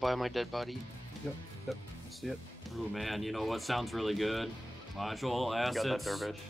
by my dead body. Yep, yep, I see it. Ooh man, you know what sounds really good? Module assets. Got that dervish.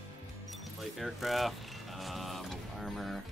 light aircraft, um, armor,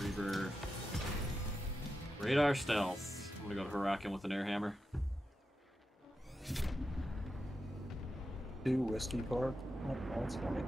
reaver, radar stealth. I'm gonna go to Hurakan with an Airhammer. Two whiskey park. Oh, that's funny.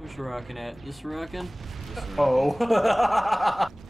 Where's Hurakan at? This Hurakan? This Hurakan. Oh.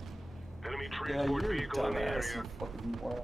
Enemy yeah, you're a vehicle in the dumbass, area. you fucking moron.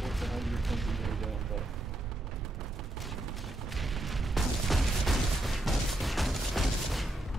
What the hell you're thinking you're doing, but...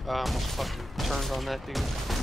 I almost fucking turned on that dude.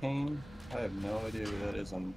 Double cane? I have no idea who that is on...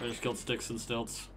I just killed sticks and stilts.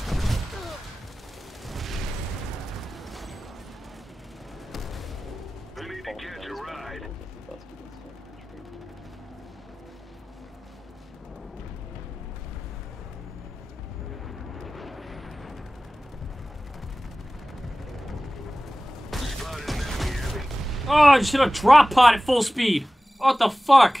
Oh, I just hit a drop pod at full speed. What the fuck?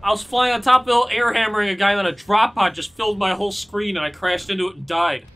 I was flying on top of the hill, air hammering a guy, and then a drop pod just filled my whole screen, and I crashed into it and died.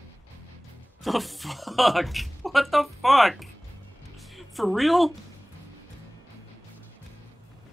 The fuck? What the fuck? For real?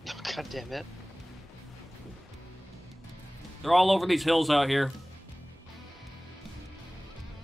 Oh, God damn it. They're all over these hills out here.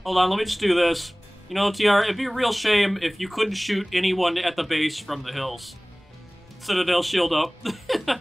Hold on, let me just do this. You know, TR, it'd be a real shame if you couldn't shoot anyone at the base from the hills. Citadel shield up.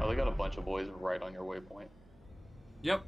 Oh, they got a bunch of boys right on your waypoint. yep.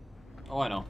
Oh, I know.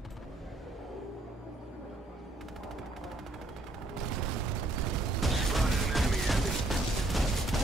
Spotted an enemy heavy.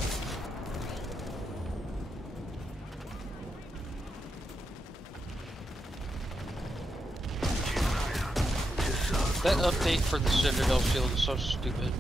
Keep an eye out. Just saw That update for the Citadel Shield is so stupid.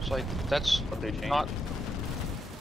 It's like, that's But they changed. not.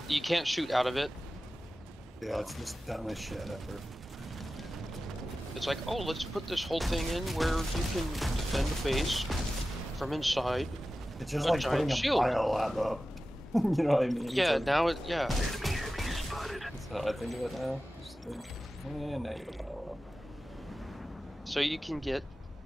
You can't shoot out of it. Yeah, it's just dumb shit ever. It's like, oh, let's put this whole thing in where you can defend the base from inside. It's just A like giant putting a shield. biolab up. you know what I mean? It's Yeah, like- now it, yeah. enemy heavy spotted. That's how I think of it now. Just like, eh, now you biolab. So you can get,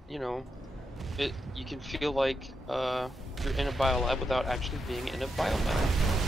you know, it. You can feel like uh, you're in a biolab without actually being in a biolab.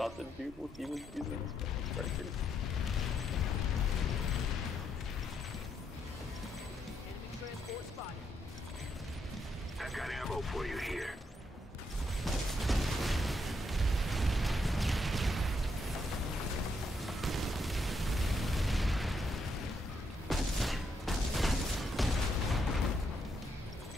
At people even using this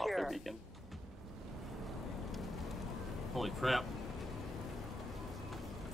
Off their beacon. Holy crap.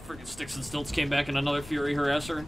Freaking sticks and stilts came back in another Fury harasser.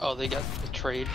Oh, they got the trade.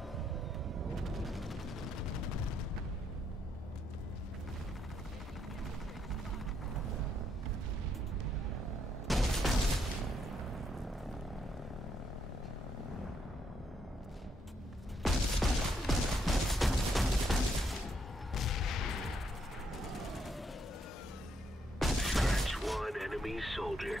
Soldier.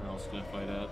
Where else can I fight at?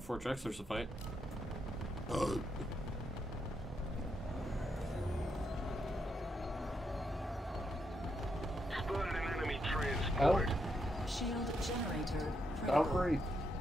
Fort Drexler's to fight. Spotted an enemy transport. Shield generator. critical. Valkyrie.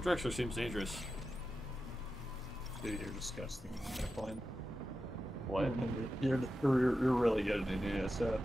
Fort Drexler seems dangerous. Dude, you're disgusting. Airplane. What? You're, you're, you're really good at ESF. Uh.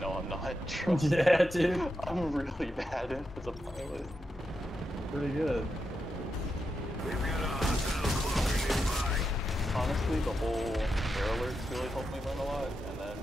No, I'm not. Trust yeah, dude. I'm really bad at it as a pilot. Pretty good. We've got a hostile cloaker nearby. Honestly, the whole air alerts really helped me learn a lot, and then,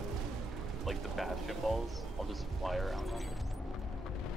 like the bastion balls, I'll just fly around them.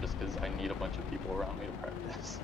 Just because I need a bunch of people around me to practice.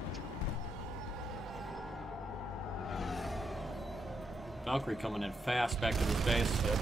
Valkyrie coming in fast back to the base. Yep.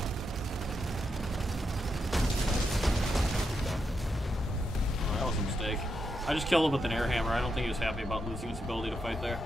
Oh, that was a mistake. I just killed him with an Airhammer. I don't think he was happy about losing his ability to fight there.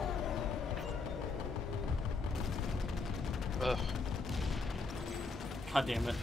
Ugh. God damn it.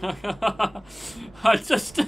I just.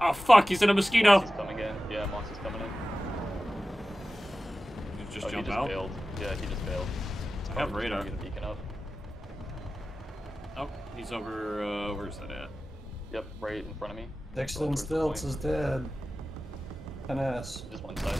oh fuck! He's in a mosquito. He's coming in. Yeah, monster's coming in. He just oh, jump he just out. bailed. Yeah, he just bailed. It's I have radar. Get a beacon up. Oh, he's over. Uh, where's that at? Yep, right in front of me. Dixon Stilts is dead. An ass. Just one side.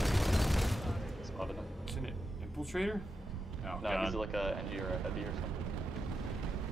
Spotted him. Is it an infiltrator? Oh No, god. he's like a NG or a heavy or something.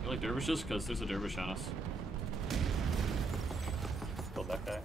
You like dervishes? Because there's a dervish on us. Killed that guy.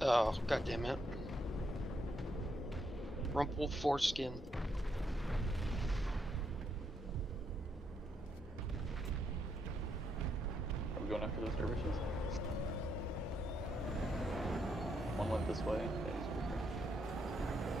Oh, god damn it. Rumple foreskin. Are we going after those dervishes? One went this way. Yeah, he's over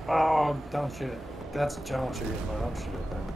here. Oh, don't shoot it. That's don't shoot it, man. Don't shoot it, man.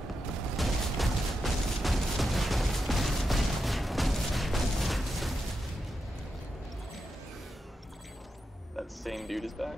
That same dude is back.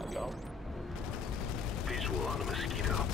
Oh no. Visual on a mosquito.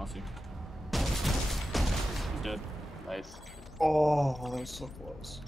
Or Mossy. He's dead. Nice. Oh, that was so close.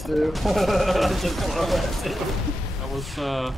Just love that. Was, uh.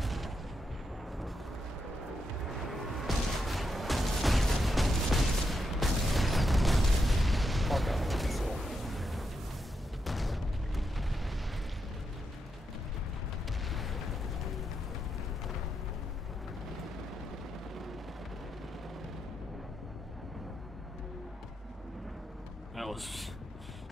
That was.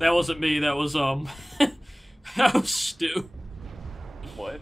That wasn't me, that was, um. How oh, Stu? What?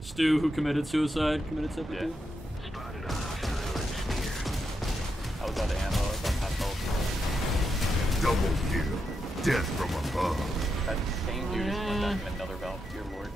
Stu, who committed suicide, committed suicide? Yeah. I was out of ammo, I was on top health. Double kill. Death from above. That same dude is put down another valve, dear lord.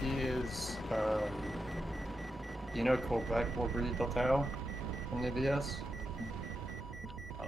He is, um... You know Corbeck will read the tale from the VS?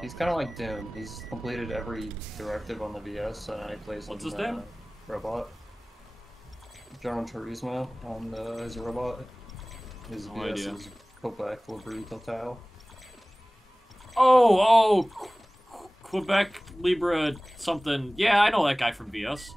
He's kind of like Doom. He's completed every directive on the VS, and he plays What's his name? Robot. General Turismo on uh, his robot. His No VS idea. is Quebec will breed Tao. Oh, oh, Quebec Libra something. Yeah, I know that guy from VS.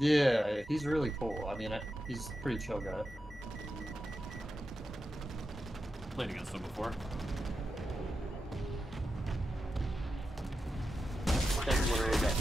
Yeah, he's really cool. I mean, he's a pretty chill guy. Played against him before. That's literally that.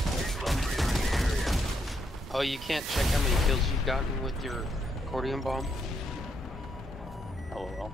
Oh, you can't check how many kills you've gotten with your accordion bomb? LOL.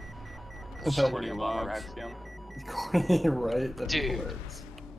That's Accordion logs. bomber Axiom. right? That'd be Dude.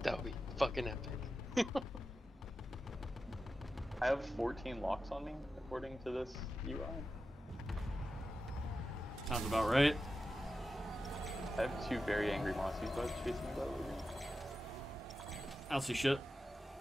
That would be fucking epic. I have 14 locks on me, according to this UI. Sounds about right. I have two very angry Mossies bugs chasing me about don't see shit.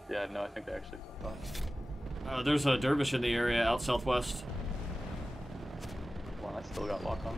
Yeah, no, I think they actually. Uh, there's a dervish in the area out southwest. One, I still got lock on.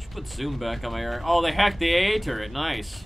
Should put zoom back on my area. Oh, they hacked the AA turret. Nice.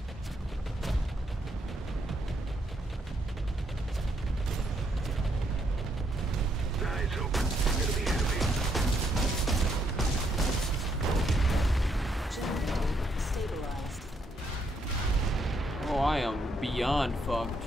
I am beyond fucked.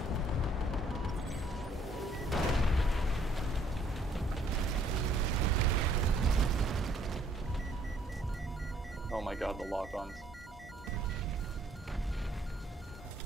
Oh my god, the lock ons.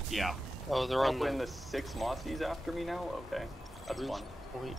Yeah. Oh, they're I'm on putting the the six Mossies after me now? Okay. That's roof fun. point.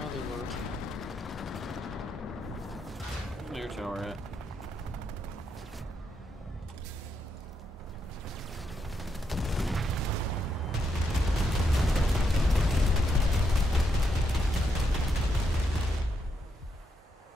Oh, they were. Near tower at.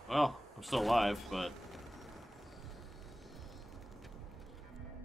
Well, I'm still alive, but.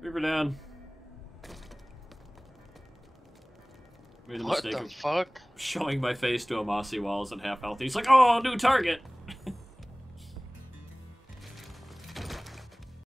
Reaver down. Made the What mistake the of fuck? showing my face to a mossy walls at half health. He's like, oh, new target!